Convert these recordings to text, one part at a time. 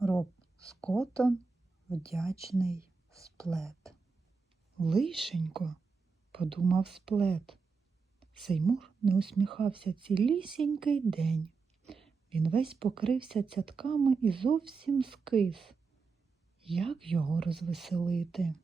Роб Скотон вдячний сплет. Лишенько, подумав сплет. Сеймур не усміхався цілісінький день. Він весь покрився цятками і зовсім скис. Як його розвеселити?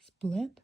Сплет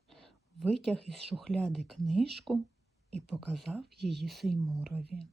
витяг із шухляди книжку і показав її Сеймурові.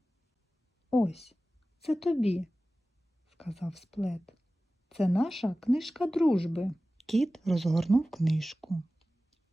Ось, це тобі, сказав сплет. Це наша книжка дружби. Кіт розгорнув книжку.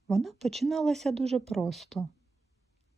Вона починалася дуже просто.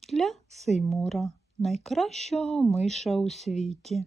Для Сеймура, найкращого миша у світі.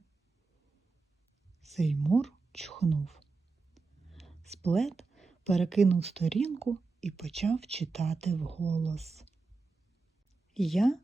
Сеймур чхнув. Сплет перекинув сторінку і почав читати вголос. Я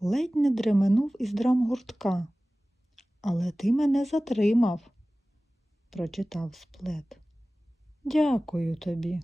ледь не дременув із драмгуртка, але ти мене затримав, прочитав сплет. Дякую тобі.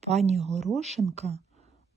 Пані Горошенка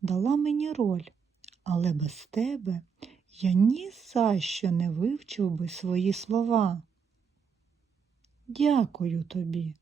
дала мені роль, але без тебе я ні за що не вивчив би свої слова. Дякую тобі,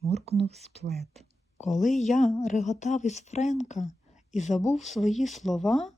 муркнув сплет. Коли я реготав із Френка і забув свої слова,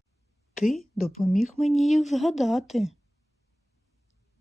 ти допоміг мені їх згадати.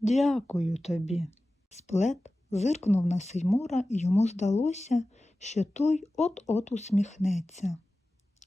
Дякую тобі. Сплет зиркнув на Сеймура, і йому здалося, що той от-от усміхнеться.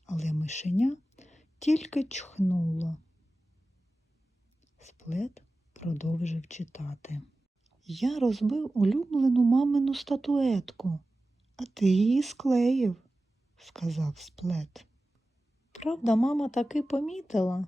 Але мишеня тільки чхнуло. Сплет продовжив читати. Я розбив улюблену мамину статуетку, а ти її склеїв, сказав сплет. Правда, мама таки помітила,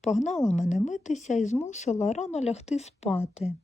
погнала мене митися і змусила рано лягти спати.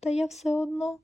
Та я все одно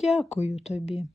дякую тобі.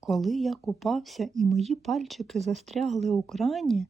Коли я купався і мої пальчики застрягли у крані,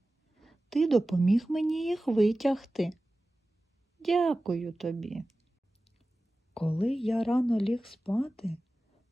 ти допоміг мені їх витягти. Дякую тобі. Коли я рано ліг спати,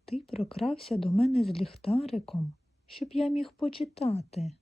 ти прокрався до мене з ліхтариком, щоб я міг почитати,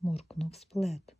муркнув сплет.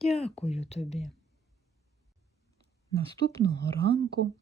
Дякую тобі. Наступного ранку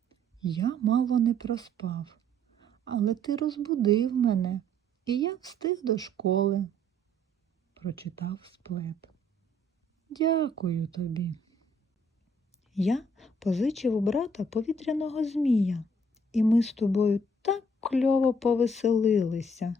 я мало не проспав, але ти розбудив мене, і я встиг до школи, прочитав сплет. Дякую тобі. Я позичив у брата повітряного змія, і ми з тобою так кльово повеселилися.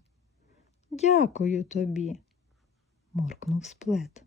Дякую тобі, моркнув сплет.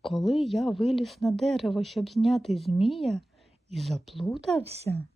Коли я виліз на дерево, щоб зняти змія і заплутався,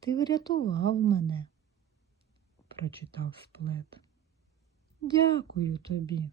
ти врятував мене, прочитав сплет. Дякую тобі.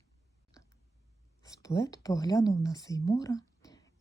Сплет поглянув на Сеймура,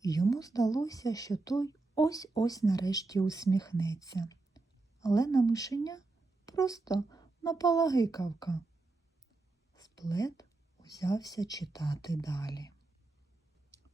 і йому здалося, що той ось-ось нарешті усміхнеться. Але на мишеня просто напала гикавка. Сплет узявся читати далі.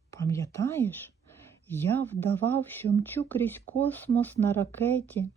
Пам'ятаєш, я вдавав, що мчу крізь космос на ракеті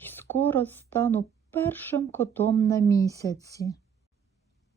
і скоро стану першим котом на місяці.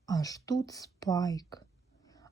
Аж тут спайк,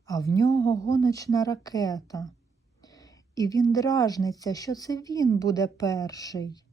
а в нього гоночна ракета. І він дражниться, що це він буде перший.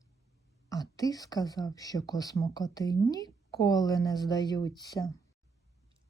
А ти сказав, що космокоти ніколи не здаються.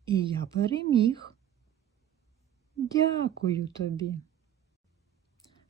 І я переміг. Дякую тобі.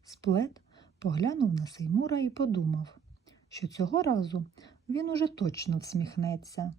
Сплет поглянув на Сеймура і подумав, що цього разу він уже точно всміхнеться.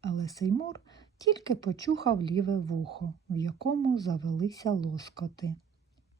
Але Сеймур тільки почухав ліве вухо, в якому завелися лоскоти,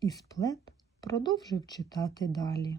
і сплет продовжив читати далі.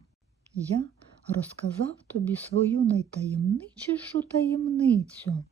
Я розказав тобі свою найтаємничішу таємницю,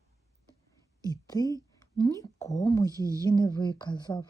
і ти нікому її не виказав.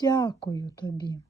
Дякую тобі.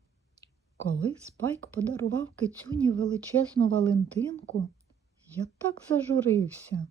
Коли Спайк подарував кицюні величезну Валентинку, я так зажурився.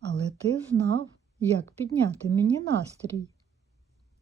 Але ти знав, як підняти мені настрій.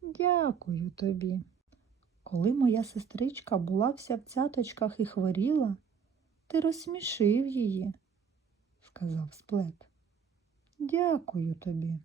Дякую тобі. Коли моя сестричка була вся в цяточках і хворіла, ти розсмішив її, сказав сплет. Дякую тобі.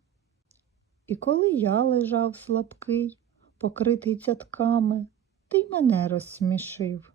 І коли я лежав слабкий, покритий цятками, ти й мене розсмішив.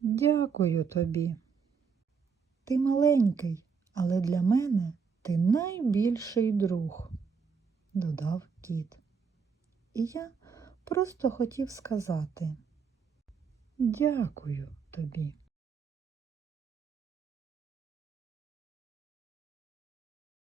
Дякую тобі. Ти маленький, але для мене ти найбільший друг, додав кіт. І я просто хотів сказати дякую тобі.